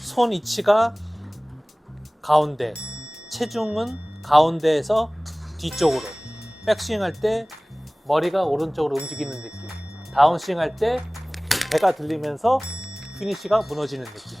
손 위치가 가운데, 체중은 가운데에서 뒤쪽으로. 백스윙 할 때 머리가 오른쪽으로 움직이는 느낌. 다운스윙 할 때 배가 들리면서 피니쉬가 무너지는 느낌.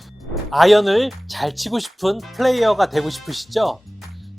아이언을 잘 치고 싶은 플레이어가 되고 싶으시죠?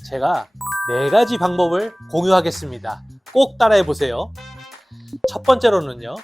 제가 네 가지 방법을 공유하겠습니다. 꼭 따라해 보세요. 첫 번째로는요,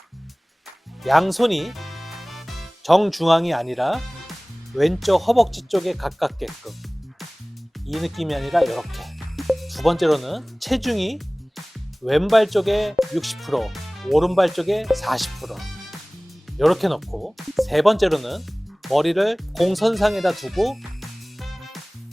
양손이 정중앙이 아니라 왼쪽 허벅지 쪽에 가깝게끔. 이 느낌이 아니라 이렇게. 두 번째로는 체중이 왼발 쪽에 60% 오른발 쪽에 40% 이렇게 놓고 세 번째로는 머리를 공선상에다 두고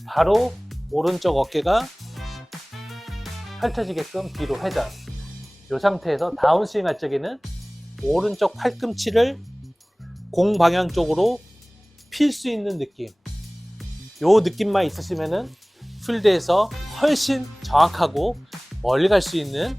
바로 오른쪽 어깨가 펼쳐지게끔 뒤로 회전. 이 상태에서 다운스윙 할 적에는 오른쪽 팔꿈치를 공 방향 쪽으로 필 수 있는 느낌. 요 느낌만 있으시면은 필드에서 훨씬 정확하고 멀리 갈 수 있는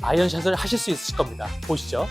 아이언샷을 하실 수 있으실 겁니다. 보시죠.